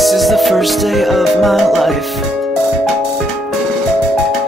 This is the first day of my life.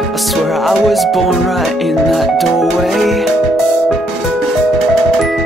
I swear I was born right in that doorway.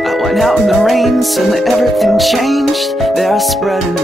I went out in the rain, suddenly everything changed. There I spread spreading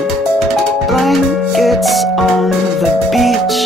blankets on the beach.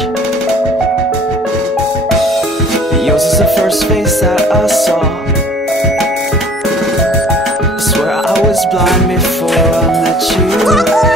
Yours is the first face that I saw. I swear I was blind before I met you.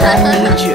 That I need you,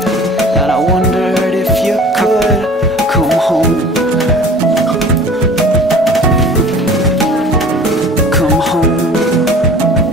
I wondered if you could come home. Come home.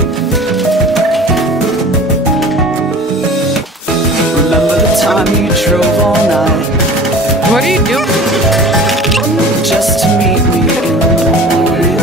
Remember the time you drove all night What are you doing? just to meet me in the morning?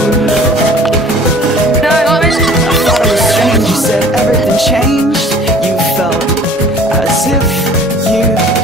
Thought it was strange, you said everything changed.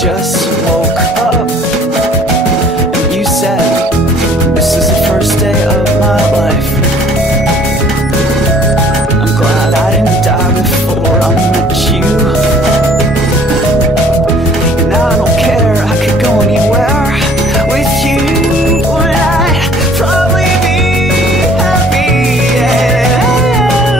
just woke up.